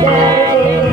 Yeah.